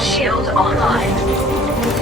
Shield online.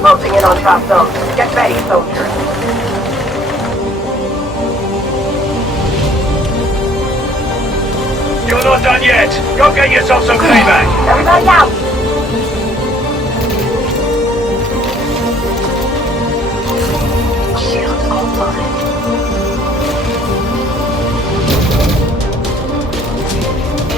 Closing in on top zone. Get ready, soldiers. You're not done yet. Go get yourself some payback. Everybody out!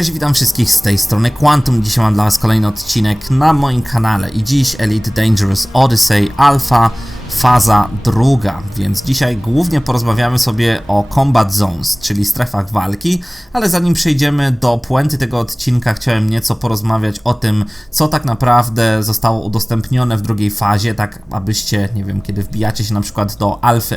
Cześć, witam wszystkich z tej strony Quantum. Dzisiaj mam dla Was kolejny odcinek na moim kanale i dziś Elite Dangerous Odyssey Alpha faza druga, więc dzisiaj głównie porozmawiamy sobie o Combat Zones, czyli strefach walki, ale zanim przejdziemy do puenty tego odcinka, chciałem nieco porozmawiać o tym, co tak naprawdę zostało udostępnione w drugiej fazie, tak abyście, nie wiem, kiedy wbijacie się na przykład do Alpha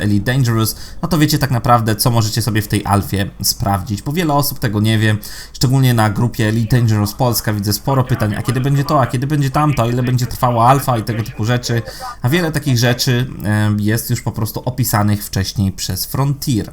Elite Dangerous, no to wiecie tak naprawdę, co możecie sobie w tej alfie sprawdzić, bo wiele osób tego nie wie, szczególnie na grupie Elite Dangerous Polska widzę sporo pytań, a kiedy będzie to, a kiedy będzie tamto, ile będzie trwała alfa i tego typu rzeczy, a wiele takich rzeczy em, jest już po prostu opisanych wcześniej przez Frontier.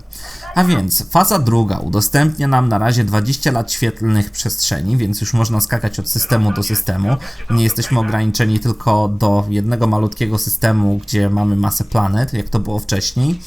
A więc faza druga udostępnia nam na razie 20 lat świetlnych przestrzeni, więc już można skakać od systemu do systemu. Nie jesteśmy ograniczeni tylko do jednego malutkiego systemu, gdzie mamy masę planet, jak to było wcześniej.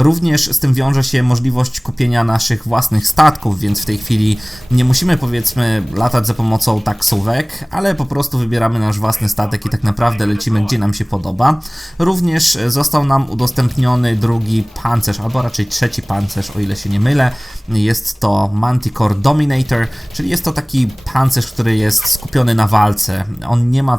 Również z tym wiąże się możliwość kupienia naszych własnych statków, więc w tej chwili nie musimy powiedzmy latać za pomocą taksówek, ale po prostu wybieramy nasz własny statek i tak naprawdę lecimy gdzie nam się podoba. Również został nam udostępniony drugi pancerz, albo raczej trzeci pancerz, o ile się nie mylę. Jest to Manticore Dominator, czyli jest to taki pancerz, który jest skupiony na walce. On nie ma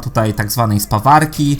tutaj tak zwanej spawarki,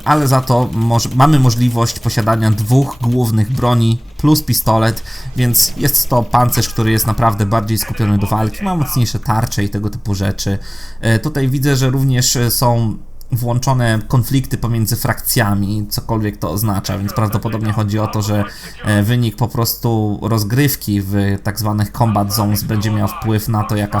ale za to moż- mamy możliwość posiadania dwóch głównych broni plus pistolet, więc jest to pancerz, który jest naprawdę bardziej skupiony do walki, ma mocniejsze tarcze i tego typu rzeczy. E, Tutaj widzę, że również e, są włączone konflikty pomiędzy frakcjami, cokolwiek to oznacza, więc prawdopodobnie chodzi o to, że e, wynik po prostu rozgrywki w tak zwanych combat zones będzie miał wpływ na to, jaka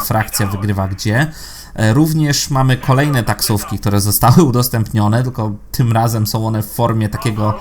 frakcja wygrywa gdzie. E, Również mamy kolejne taksówki, które zostały udostępnione, tylko tym razem są one w formie takiego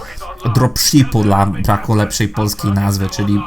dropshipu dla braku lepszej polskiej nazwy, czyli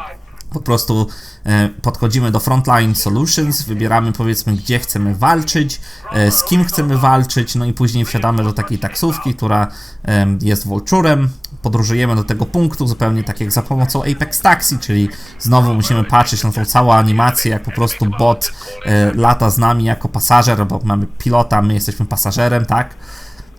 po prostu e, podchodzimy do Frontline Solutions, wybieramy powiedzmy gdzie chcemy walczyć, e, z kim chcemy walczyć, no i później wsiadamy do takiej taksówki, która em, jest Vulturem, podróżujemy do tego punktu, zupełnie tak jak za pomocą Apex Taxi, czyli znowu musimy patrzeć na tą całą animację, jak po prostu bot e, lata z nami jako pasażer, bo mamy pilota, my jesteśmy pasażerem, tak?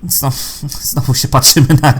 Znowu, znowu się patrzymy na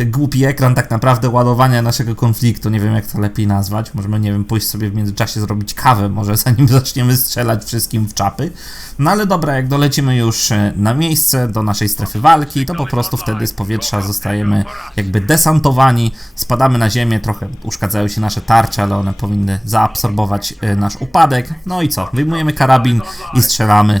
głupi ekran tak naprawdę ładowania naszego konfliktu. Nie wiem jak to lepiej nazwać. Możemy, nie wiem, pójść sobie w międzyczasie zrobić kawę, może zanim zaczniemy strzelać wszystkim w czapy. No ale dobra, jak dolecimy już e, na miejsce do naszej strefy walki, to po prostu wtedy z powietrza zostajemy jakby desantowani, spadamy na ziemię, trochę uszkadzają się nasze tarcze, ale one powinny zaabsorbować e, nasz upadek. No i co? Wyjmujemy karabin i strzelamy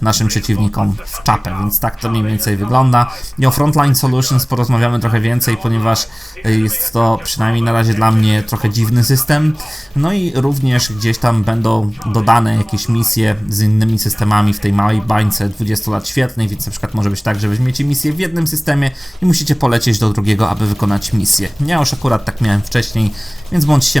naszym przeciwnikom w czapę, więc tak to mniej więcej wygląda. O Frontline Solutions porozmawiamy trochę więcej, ponieważ e, jest to przynajmniej na razie dla mnie trochę dziwny system. No i również gdzieś tam będą dodane jakieś misje z innymi systemami w tej małej bańce 20 lat świetnej, więc na przykład może być tak, że weźmiecie misję w jednym systemie i musicie polecieć do drugiego, aby wykonać misję. Ja już akurat tak miałem wcześniej, więc bądźcie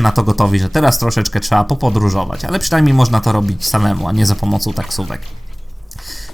na to gotowi, że teraz troszeczkę trzeba popodróżować, ale przynajmniej można to robić samemu, a nie za pomocą taksówek.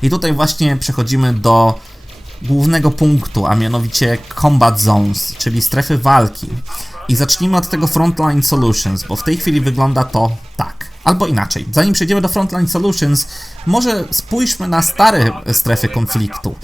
I tutaj właśnie przechodzimy do głównego punktu, a mianowicie Combat Zones, czyli strefy walki. I zacznijmy od tego Frontline Solutions, bo w tej chwili wygląda to tak. Albo inaczej, zanim przejdziemy do Frontline Solutions, może spójrzmy na stare strefy konfliktu.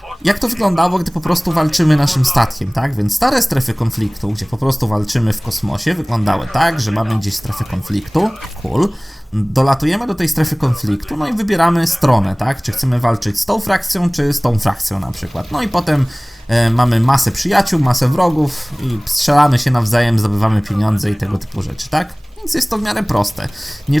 Jak to wyglądało, gdy po prostu walczymy naszym statkiem, tak? Więc stare strefy konfliktu, gdzie po prostu walczymy w kosmosie, wyglądały tak, że mamy gdzieś strefę konfliktu, cool. Dolatujemy do tej strefy konfliktu, no i wybieramy stronę, tak? Czy chcemy walczyć z tą frakcją, czy z tą frakcją na przykład. No i potem e, mamy masę przyjaciół, masę wrogów i strzelamy się nawzajem, zdobywamy pieniądze i tego typu rzeczy, tak? Więc jest to w miarę proste. Nie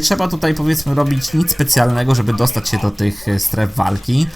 trzeba tutaj powiedzmy robić nic specjalnego, żeby dostać się do tych e, stref walki.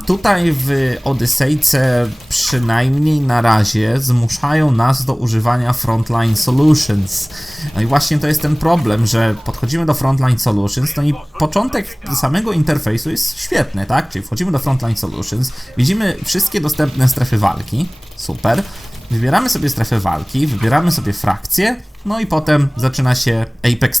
Tutaj w Odysseyce przynajmniej na razie zmuszają nas do używania Frontline Solutions. No i właśnie to jest ten problem, że podchodzimy do Frontline Solutions, no i początek samego interfejsu jest świetny, tak? Czyli wchodzimy do Frontline Solutions, widzimy wszystkie dostępne strefy walki, super. Wybieramy sobie strefę walki, wybieramy sobie frakcję, no i potem zaczyna się Apex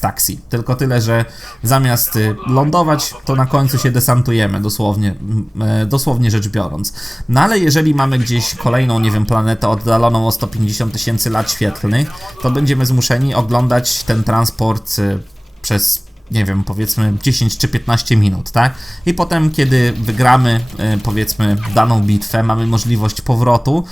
Taxi. Tylko tyle, że zamiast y, lądować, to na końcu się desantujemy, dosłownie, e, dosłownie rzecz biorąc. No ale jeżeli mamy gdzieś kolejną, nie wiem, planetę oddaloną o 150 tysięcy lat świetlnych, to będziemy zmuszeni oglądać ten transport y, przez nie wiem, powiedzmy 10 czy 15 minut, tak? I potem, kiedy wygramy, e, powiedzmy, daną bitwę, mamy możliwość powrotu,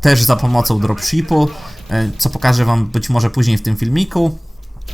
też za pomocą dropshipu, e, co pokażę Wam być może później w tym filmiku,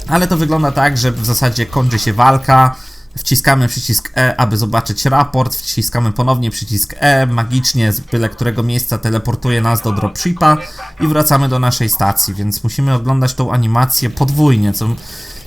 ale to wygląda tak, że w zasadzie kończy się walka, wciskamy przycisk E, aby zobaczyć raport, wciskamy ponownie przycisk E, magicznie z byle którego miejsca teleportuje nas do dropshipa i wracamy do naszej stacji, więc musimy oglądać tą animację podwójnie, co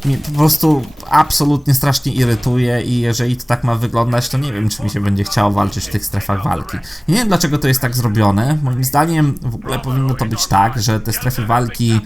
mnie po prostu absolutnie strasznie irytuje i jeżeli to tak ma wyglądać, to nie wiem, czy mi się będzie chciało walczyć w tych strefach walki. Nie wiem, dlaczego to jest tak zrobione. Moim zdaniem w ogóle powinno to być tak, że te strefy walki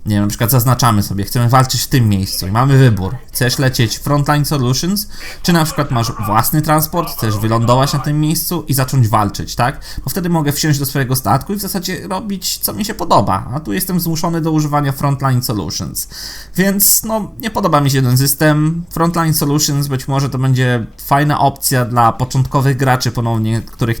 nie wiem, na przykład zaznaczamy sobie, chcemy walczyć w tym miejscu i mamy wybór. Chcesz lecieć Frontline Solutions, czy na przykład masz własny transport, chcesz wylądować na tym miejscu i zacząć walczyć, tak? Bo wtedy mogę wsiąść do swojego statku i w zasadzie robić co mi się podoba, a tu jestem zmuszony do używania Frontline Solutions. Więc no, nie podoba mi się ten system. Frontline Solutions być może to będzie fajna opcja dla początkowych graczy ponownie, których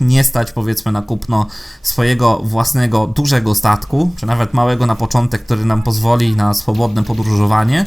nie stać powiedzmy na kupno swojego własnego dużego statku, czy nawet małego na początek, który nam pozwoli na swobodne podróżowanie.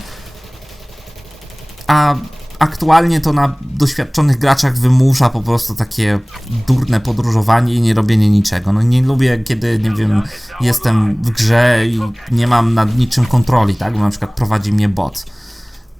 A aktualnie to na doświadczonych graczach wymusza po prostu takie durne podróżowanie i nie robienie niczego. No nie lubię, kiedy, nie wiem, jestem w grze i nie mam nad niczym kontroli, tak? Bo na przykład prowadzi mnie bot.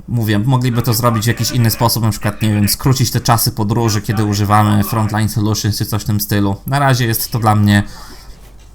Mówię, mogliby to zrobić w jakiś inny sposób, na przykład, nie wiem, skrócić te czasy podróży, kiedy używamy Frontline Solutions czy coś w tym stylu. Na razie jest to dla mnie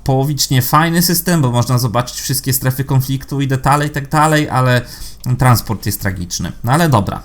połowicznie fajny system, bo można zobaczyć wszystkie strefy konfliktu i detale i tak dalej, ale transport jest tragiczny. No ale dobra.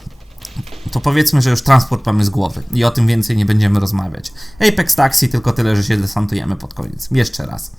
To powiedzmy, że już transport mamy z głowy i o tym więcej nie będziemy rozmawiać. Apex Taxi, tylko tyle, że się desantujemy pod koniec. Jeszcze raz.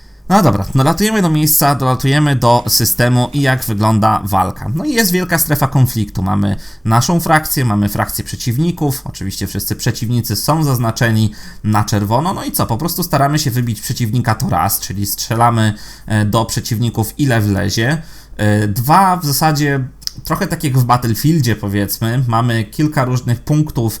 No dobra, dolatujemy do miejsca, dolatujemy do systemu i jak wygląda walka. No i jest wielka strefa konfliktu. Mamy naszą frakcję, mamy frakcję przeciwników. Oczywiście wszyscy przeciwnicy są zaznaczeni na czerwono. No i co? Po prostu staramy się wybić przeciwnika to raz, czyli strzelamy e, do przeciwników ile wlezie. E, Dwa, w zasadzie trochę tak jak w Battlefieldzie powiedzmy, mamy kilka różnych punktów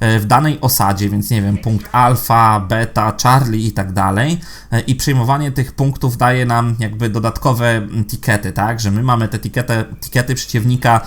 e, w danej osadzie, więc nie wiem, punkt alfa, beta, Charlie i tak dalej. E, I przejmowanie tych punktów daje nam jakby dodatkowe tikety, tak? Że my mamy te tikety, tikety przeciwnika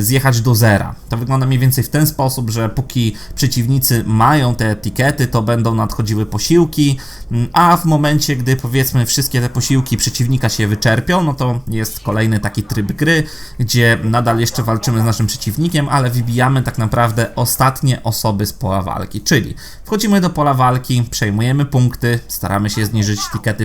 zjechać do zera. To wygląda mniej więcej w ten sposób, że póki przeciwnicy mają te etykiety, to będą nadchodziły posiłki, mm, a w momencie, gdy powiedzmy wszystkie te posiłki przeciwnika się wyczerpią, no to jest kolejny taki tryb gry, gdzie nadal jeszcze walczymy z naszym przeciwnikiem, ale wybijamy tak naprawdę ostatnie osoby z pola walki. Czyli wchodzimy do pola walki, przejmujemy punkty, staramy się zniżyć tikety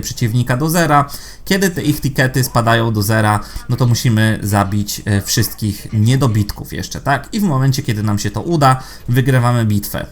przeciwnika do zera. Kiedy te ich tikety spadają do zera, no to musimy zabić e, wszystkich niedobitków jeszcze, tak? I w momencie, kiedy nam się to uda, wygrywamy bitwę.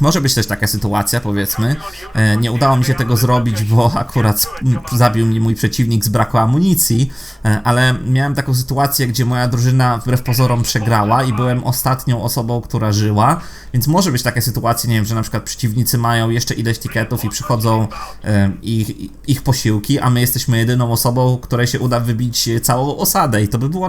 Może być też taka sytuacja, powiedzmy. E, nie udało mi się tego zrobić, bo akurat zabił mnie mój przeciwnik z braku amunicji, e, ale miałem taką sytuację, gdzie moja drużyna wbrew pozorom przegrała i byłem ostatnią osobą, która żyła, więc może być taka sytuacja, nie wiem, że na przykład przeciwnicy mają jeszcze ileś tiketów i przychodzą e, ich, ich posiłki, a my jesteśmy jedyną osobą, której się uda wybić całą osadę i to by było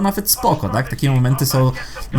nawet spoko, tak? Takie momenty są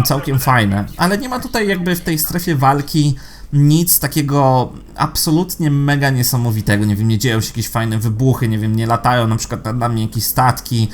całkiem fajne, ale nie ma tutaj jakby w tej strefie walki nic takiego absolutnie mega niesamowitego. Nie wiem, nie dzieją się jakieś fajne wybuchy, nie wiem, nie latają na przykład nad nami jakieś statki.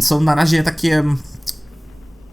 Są na razie takie.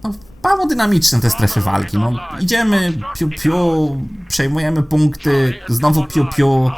No, mało dynamiczne te strefy walki. No, idziemy, piu piu, przejmujemy punkty, znowu piu piu.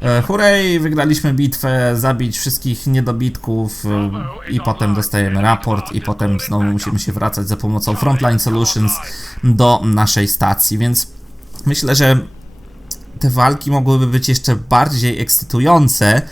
E, wygraliśmy bitwę, zabić wszystkich niedobitków e, i potem dostajemy raport i potem znowu musimy się wracać za pomocą Frontline Solutions do naszej stacji, więc myślę, że te walki mogłyby być jeszcze bardziej ekscytujące,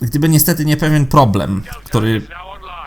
gdyby niestety nie pewien problem, który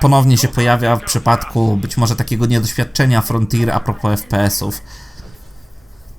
ponownie się pojawia w przypadku być może takiego niedoświadczenia Frontier a propos FPS-ów.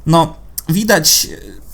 No, widać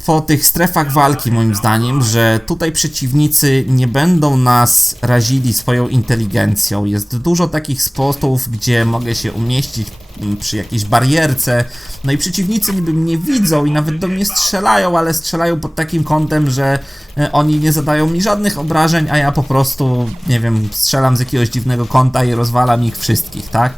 po tych strefach walki, moim zdaniem, że tutaj przeciwnicy nie będą nas razili swoją inteligencją. Jest dużo takich spotów, gdzie mogę się umieścić mm, przy jakiejś barierce, no i przeciwnicy niby mnie widzą i nawet do mnie strzelają, ale strzelają pod takim kątem, że e, oni nie zadają mi żadnych obrażeń, a ja po prostu, nie wiem, strzelam z jakiegoś dziwnego kąta i rozwalam ich wszystkich, tak?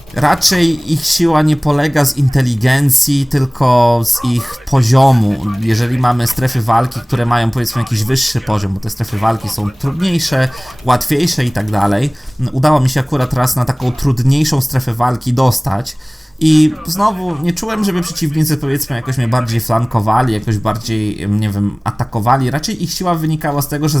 Raczej ich siła nie polega z inteligencji, tylko z ich poziomu. Jeżeli mamy strefy walki, które mają powiedzmy jakiś wyższy poziom, bo te strefy walki są trudniejsze, łatwiejsze i tak dalej. Udało mi się akurat raz na taką trudniejszą strefę walki dostać. I znowu nie czułem, żeby przeciwnicy powiedzmy jakoś mnie bardziej flankowali, jakoś bardziej, nie wiem, atakowali. Raczej ich siła wynikała z tego, że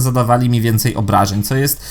zadawali mi więcej obrażeń, co jest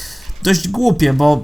dość głupie, bo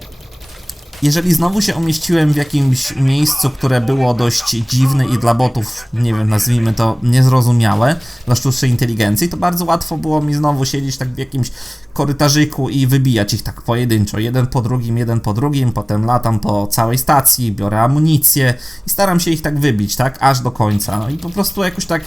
jeżeli znowu się umieściłem w jakimś miejscu, które było dość dziwne i dla botów, nie wiem, nazwijmy to niezrozumiałe, dla sztucznej inteligencji, to bardzo łatwo było mi znowu siedzieć tak w jakimś korytarzyku i wybijać ich tak pojedynczo, jeden po drugim, jeden po drugim, potem latam po całej stacji, biorę amunicję i staram się ich tak wybić, tak, aż do końca. No i po prostu jakoś tak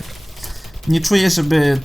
nie czuję, żeby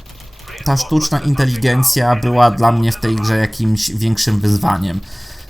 ta sztuczna inteligencja była dla mnie w tej grze jakimś większym wyzwaniem.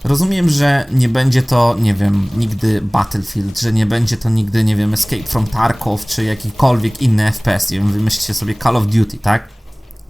Rozumiem, że nie będzie to, nie wiem, nigdy Battlefield, że nie będzie to nigdy, nie wiem, Escape from Tarkov, czy jakikolwiek inny FPS, nie wiem, wymyślcie sobie Call of Duty, tak?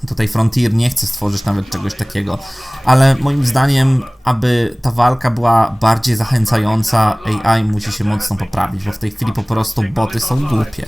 Tutaj Frontier nie chce stworzyć nawet czegoś takiego, ale moim zdaniem, aby ta walka była bardziej zachęcająca, AI musi się mocno poprawić, bo w tej chwili po prostu boty są głupie.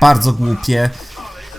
Bardzo głupie.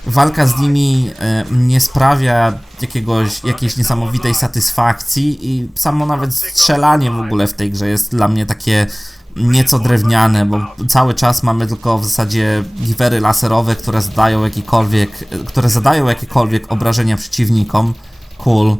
Walka z nimi e, nie sprawia jakiegoś, jakiejś niesamowitej satysfakcji i samo nawet strzelanie w ogóle w tej grze jest dla mnie takie nieco drewniane, bo cały czas mamy tylko w zasadzie giwery laserowe, które zadają jakikolwiek, które zadają jakiekolwiek obrażenia przeciwnikom. Cool.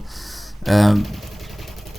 E,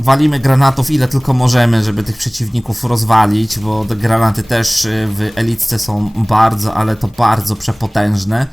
walimy granatów ile tylko możemy, żeby tych przeciwników rozwalić, bo te granaty też y, w elitce są bardzo, ale to bardzo przepotężne.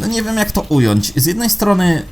No nie wiem jak to ująć. Z jednej strony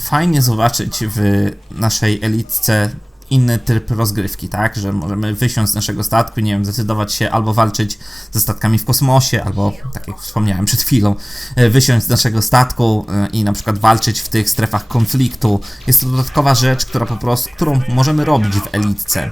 fajnie zobaczyć w naszej elitce inny tryb rozgrywki, tak? Że możemy wysiąść z naszego statku nie wiem, zdecydować się albo walczyć ze statkami w kosmosie, albo tak jak wspomniałem przed chwilą, e, wysiąść z naszego statku e, i na przykład walczyć w tych strefach konfliktu. Jest to dodatkowa rzecz, która po prostu, którą możemy robić w elitce.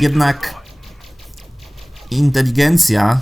Jednak inteligencja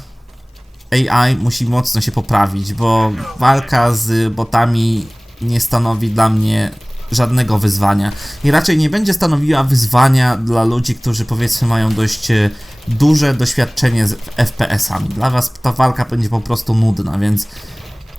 AI musi mocno się poprawić, bo walka z botami nie stanowi dla mnie żadnego wyzwania. I raczej nie będzie stanowiła wyzwania dla ludzi, którzy powiedzmy mają dość e, duże doświadczenie z FPS-ami. Dla was ta walka będzie po prostu nudna, więc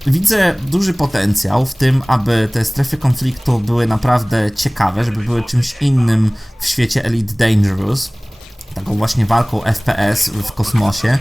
widzę duży potencjał w tym, aby te strefy konfliktu były naprawdę ciekawe, żeby były czymś innym w świecie Elite Dangerous. Taką właśnie walką FPS w kosmosie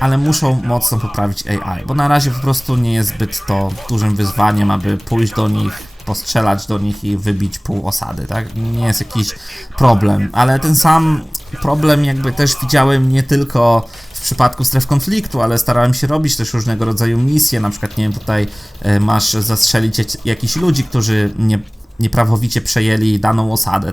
ale muszą mocno poprawić AI, bo na razie po prostu nie jest zbyt to dużym wyzwaniem, aby pójść do nich, postrzelać do nich i wybić pół osady, tak? Nie jest jakiś problem, ale ten sam problem jakby też widziałem nie tylko w przypadku stref konfliktu, ale starałem się robić też różnego rodzaju misje, na przykład nie wiem, tutaj e, masz zastrzelić jakichś ludzi, którzy nie nieprawowicie przejęli daną osadę,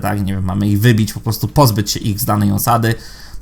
tak? Nie wiem, mamy ich wybić, po prostu pozbyć się ich z danej osady.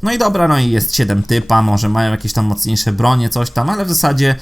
No i dobra, no i jest 7 typa, może mają jakieś tam mocniejsze bronie, coś tam, ale w zasadzie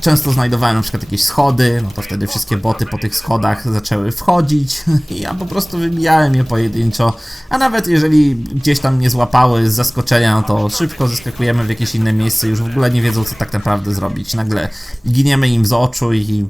często znajdowałem na przykład jakieś schody, no to wtedy wszystkie boty po tych schodach zaczęły wchodzić i ja po prostu wybijałem je pojedynczo, a nawet jeżeli gdzieś tam nie złapały z zaskoczenia, no to szybko zeskakujemy w jakieś inne miejsce, już w ogóle nie wiedzą co tak naprawdę zrobić, nagle giniemy im z oczu i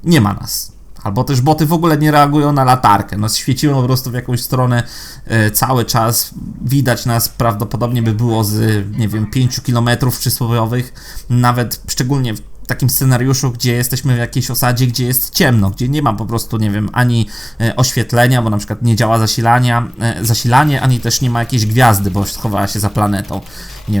nie ma nas. Albo też boty w ogóle nie reagują na latarkę. No świeciły po prostu w jakąś stronę e, cały czas. Widać nas prawdopodobnie by było z, nie wiem, 5 km przysłowiowych. Nawet szczególnie w takim scenariuszu, gdzie jesteśmy w jakiejś osadzie, gdzie jest ciemno, gdzie nie ma po prostu, nie wiem, ani e, oświetlenia, bo na przykład nie działa zasilania, e, zasilanie, ani też nie ma jakiejś gwiazdy, bo schowała się za planetą. Nie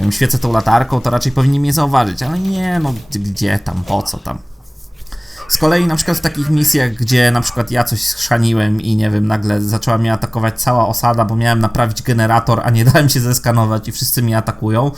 wiem, świecę tą latarką, to raczej powinni mnie zauważyć, ale nie, no gdzie tam, po co tam. Z kolei na przykład w takich misjach, gdzie na przykład ja coś schrzaniłem i nie wiem, nagle zaczęła mnie atakować cała osada, bo miałem naprawić generator, a nie dałem się zeskanować i wszyscy mnie atakują,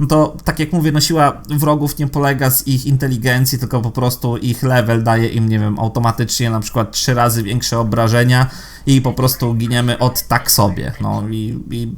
no to tak jak mówię, no siła wrogów nie polega z ich inteligencji, tylko po prostu ich level daje im, nie wiem, automatycznie na przykład trzy razy większe obrażenia i po prostu giniemy od tak sobie. No i, i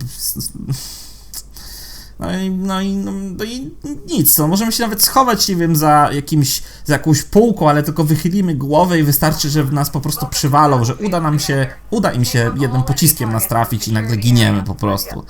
No i, no i, no, no i nic, no możemy się nawet schować, nie wiem, za jakimś, za jakąś półką, ale tylko wychylimy głowę i wystarczy, że w nas po prostu przywalą, że uda nam się, uda im się jednym pociskiem nas trafić i nagle giniemy po prostu.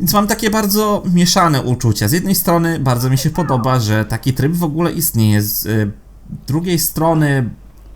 Więc mam takie bardzo mieszane uczucia. Z jednej strony bardzo mi się podoba, że taki tryb w ogóle istnieje, z y, drugiej strony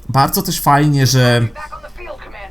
bardzo też fajnie, że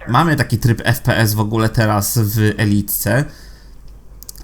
mamy taki tryb FPS w ogóle teraz w Elitce,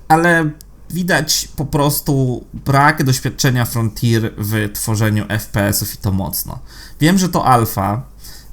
ale widać po prostu brak doświadczenia Frontier w tworzeniu FPS-ów i to mocno. Wiem, że to alfa,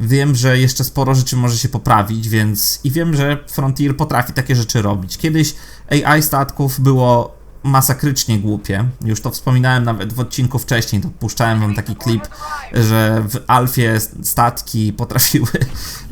wiem, że jeszcze sporo rzeczy może się poprawić, więc i wiem, że Frontier potrafi takie rzeczy robić. Kiedyś AI statków było masakrycznie głupie. Już to wspominałem nawet w odcinku wcześniej, to puszczałem wam taki klip, że w Alfie statki potrafiły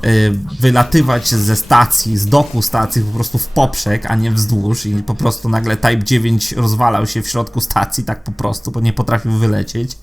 y, wylatywać ze stacji, z doku stacji po prostu w poprzek, a nie wzdłuż i po prostu nagle Type 9 rozwalał się w środku stacji tak po prostu, bo nie potrafił wylecieć.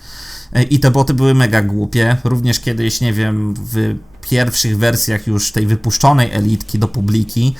Y, I te boty były mega głupie. Również kiedyś, nie wiem, w pierwszych wersjach już tej wypuszczonej elitki do publiki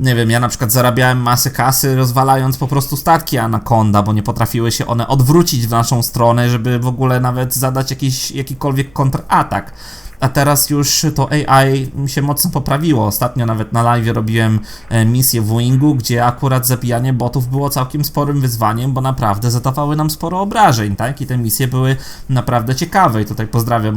nie wiem, ja na przykład zarabiałem masę kasy rozwalając po prostu statki Anaconda, bo nie potrafiły się one odwrócić w naszą stronę, żeby w ogóle nawet zadać jakiś, jakikolwiek kontratak. A teraz już to AI się mocno poprawiło. Ostatnio nawet na live robiłem e, misję w Wingu, gdzie akurat zabijanie botów było całkiem sporym wyzwaniem, bo naprawdę zadawały nam sporo obrażeń, tak? I te misje były naprawdę ciekawe. I tutaj pozdrawiam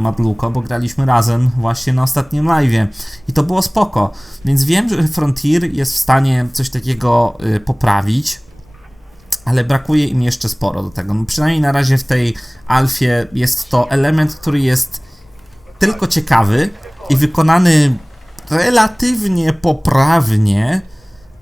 Madluko, bo graliśmy razem właśnie na ostatnim live. I to było spoko. Więc wiem, że Frontier jest w stanie coś takiego y, poprawić ale brakuje im jeszcze sporo do tego. No przynajmniej na razie w tej alfie jest to element, który jest tylko ciekawy i wykonany relatywnie poprawnie,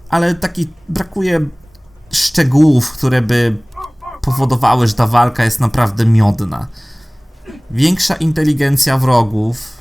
ale taki brakuje szczegółów, które by powodowały, że ta walka jest naprawdę miodna. Większa inteligencja wrogów,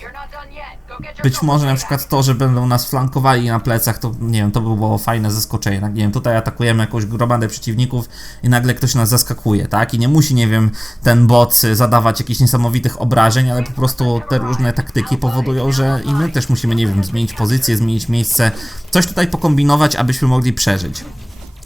być może na przykład to, że będą nas flankowali na plecach, to nie wiem, to by było fajne zaskoczenie. Tak, nie wiem, tutaj atakujemy jakąś gromadę przeciwników i nagle ktoś nas zaskakuje, tak? I nie musi, nie wiem, ten bot zadawać jakichś niesamowitych obrażeń, ale po prostu te różne taktyki powodują, że i my też musimy, nie wiem, zmienić pozycję, zmienić miejsce, coś tutaj pokombinować, abyśmy mogli przeżyć.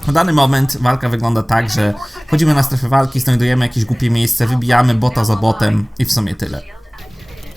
Na dany moment walka wygląda tak, że wchodzimy na strefę walki, znajdujemy jakieś głupie miejsce, wybijamy bota za botem i w sumie tyle.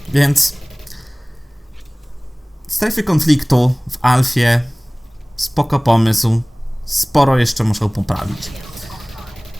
Więc strefy konfliktu w Alfie spoko pomysł, sporo jeszcze muszę poprawić.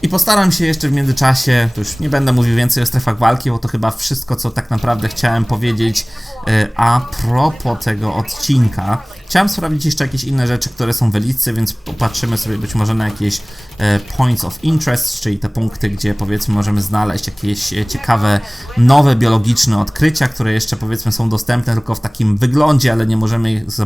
I postaram się jeszcze w międzyczasie, to już nie będę mówił więcej o strefach walki, bo to chyba wszystko, co tak naprawdę chciałem powiedzieć e, a propos tego odcinka. Chciałem sprawdzić jeszcze jakieś inne rzeczy, które są w Elitce, więc popatrzymy sobie być może na jakieś e, points of interest, czyli te punkty, gdzie powiedzmy możemy znaleźć jakieś e, ciekawe, nowe biologiczne odkrycia, które jeszcze powiedzmy są dostępne tylko w takim wyglądzie, ale nie możemy za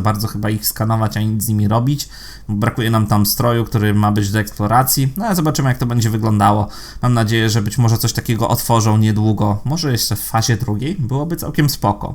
bardzo chyba ich skanować ani nic z nimi robić. Brakuje nam tam stroju, który ma być do eksploracji, no ale zobaczymy jak to będzie wyglądało. Mam nadzieję, że być może coś takiego otworzą niedługo, może jeszcze w fazie drugiej, byłoby całkiem spoko.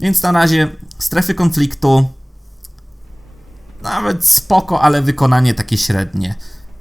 Więc na razie strefy konfliktu nawet spoko, ale wykonanie takie średnie.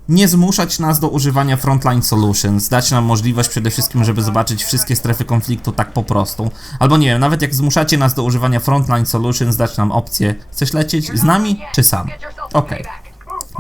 Nie zmuszać nas do używania Frontline Solutions, dać nam możliwość przede wszystkim, żeby zobaczyć wszystkie strefy konfliktu tak po prostu. Albo nie wiem, nawet jak zmuszacie nas do używania Frontline Solutions, dać nam opcję, chcesz lecieć z nami czy sam? Okej,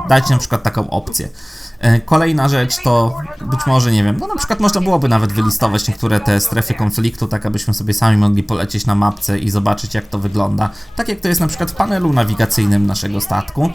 dać na przykład taką opcję. E, Kolejna rzecz to być może, nie wiem, no na przykład można byłoby nawet wylistować niektóre te strefy konfliktu, tak abyśmy sobie sami mogli polecieć na mapce i zobaczyć jak to wygląda. Tak jak to jest na przykład w panelu nawigacyjnym naszego statku.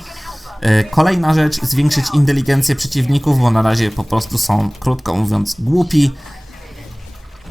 E, Kolejna rzecz, zwiększyć inteligencję przeciwników, bo na razie po prostu są, krótko mówiąc, głupi.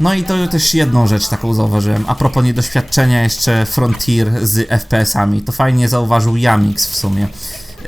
No i to też jedną rzecz taką zauważyłem. A propos niedoświadczenia jeszcze Frontier z FPS-ami. To fajnie zauważył Yamix w sumie.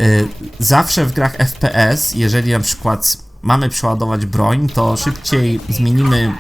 Y, Zawsze w grach FPS, jeżeli na przykład mamy przeładować broń, to szybciej zmienimy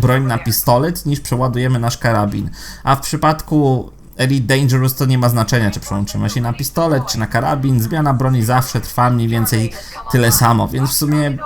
broń na pistolet niż przeładujemy nasz karabin. A w przypadku Elite Dangerous to nie ma znaczenia, czy przełączymy się na pistolet, czy na karabin. Zmiana broni zawsze trwa mniej więcej tyle samo, więc w sumie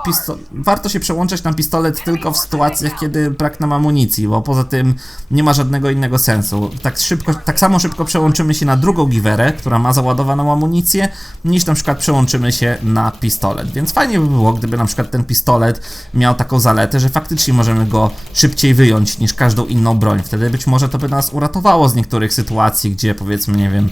warto się przełączać na pistolet tylko w sytuacjach, kiedy brak nam amunicji, bo poza tym nie ma żadnego innego sensu. Tak, szybko, tak samo szybko przełączymy się na drugą giwerę, która ma załadowaną amunicję, niż na przykład przełączymy się na pistolet. Więc fajnie by było, gdyby na przykład ten pistolet miał taką zaletę, że faktycznie możemy go szybciej wyjąć niż każdą inną broń. Wtedy być może to by nas uratowało z niektórych sytuacji sytuacji, gdzie powiedzmy, nie wiem,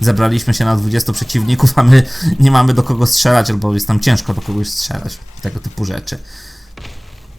zebraliśmy się na 20 przeciwników, a my nie mamy do kogo strzelać, albo jest nam ciężko do kogoś strzelać, tego typu rzeczy.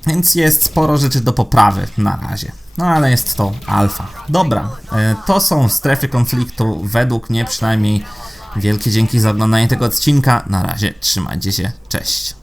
Więc jest sporo rzeczy do poprawy na razie. No ale jest to alfa. Dobra, e, to są strefy konfliktu, według mnie przynajmniej. Wielkie dzięki za oglądanie tego odcinka. Na razie trzymajcie się, cześć.